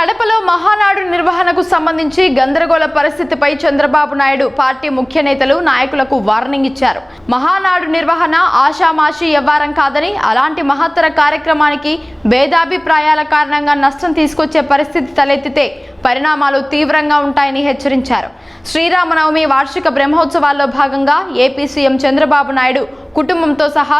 కడపలో మహానాడు నిర్వహణకు సంబంధించి గందరగోళ పరిస్థితిపై చంద్రబాబు నాయుడు పార్టీ ముఖ్య నేతలు నాయకులకు వార్నింగ్ ఇచ్చారు. మహానాడు నిర్వహణ ఆషామాషి వ్యవహారం కాదని అలాంటి మహత్తర కార్యక్రమానికి భేదాభిప్రాయాల కారణంగా నష్టం తీసుకొచ్చే పరిస్థితి తలెత్తితే పరిణామాలు తీవ్రంగా ఉంటాయని హెచ్చరించారు. శ్రీరామనవమి వార్షిక బ్రహ్మోత్సవాల్లో భాగంగా ఏపీ సీఎం చంద్రబాబు నాయుడు కుటుంబంతో సహా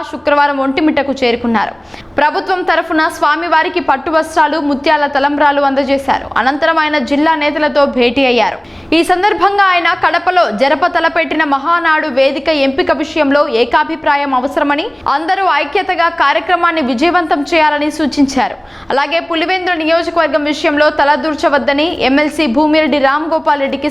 శుక్రవారం ఒంటిమిట్టకు చేరుకున్నారు. ప్రభుత్వం తరఫున స్వామివారికి పట్టు వస్త్రాలు ముత్యాల తలంబ్రాలు అందజేశారు. అనంతరం ఆయన జిల్లా నేతలతో భేటీ అయ్యారు. ఈ సందర్భంగా ఆయన కడపలో జరప తలపెట్టిన మహానాడు వేదిక ఎంపిక విషయంలో ఏకాభిప్రాయం అవసరమని అందరూ ఐక్యతగా కార్యక్రమాన్ని విజయవంతం చేయాలని సూచించారు. అలాగే పులివెందుల నియోజకవర్గం విషయంలో తలదూర్చవద్దని ఎమ్మెల్సీ భూమిరెడ్డి రామ్ గోపాల్ రెడ్డికి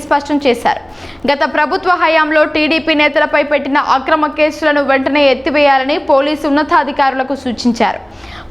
స్పష్టం చేశారు. గత ప్రభుత్వ హయాంలో టీడీపీ నేతలపై పెట్టిన అక్రమ కేసులను వెంటనే ఎత్తివేయాలని పోలీసు ఉన్నతాధికారులకు సూచించారు.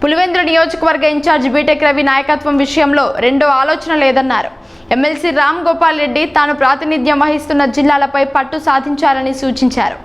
పులివెందుల నియోజకవర్గ ఇన్ఛార్జ్ బీటెక్ రవి నాయకత్వం విషయంలో రెండో ఆలోచన లేదన్నారు. ఎమ్మెల్సీ రామ్ గోపాల్ రెడ్డి తాను ప్రాతినిధ్యం వహిస్తున్న జిల్లాలపై పట్టు సాధించాలని సూచించారు.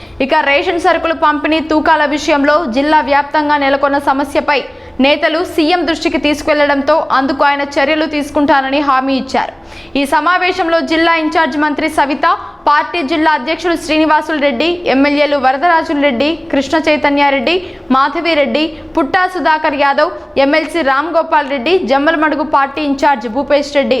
ఇక రేషన్ సరుకులు పంపిణీ తూకాల విషయంలో జిల్లా వ్యాప్తంగా నెలకొన్న సమస్యపై నేతలు సీఎం దృష్టికి తీసుకెళ్ళడంతో అందుకు ఆయన చర్యలు తీసుకుంటానని హామీ ఇచ్చారు. ఈ సమావేశంలో జిల్లా ఇన్ఛార్జ్ మంత్రి సవిత పార్టీ జిల్లా అధ్యక్షుడు శ్రీనివాసులు రెడ్డి ఎమ్మెల్యేలు Varadarajulu Reddy Krishna Chaitanya Reddy Madhavi Reddy Putta Sudhakar Yadav MLC Ram Gopal Reddy Jammalamadugu party in charge Bhupesh Reddy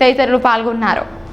తదితరులు పాల్గొన్నారు.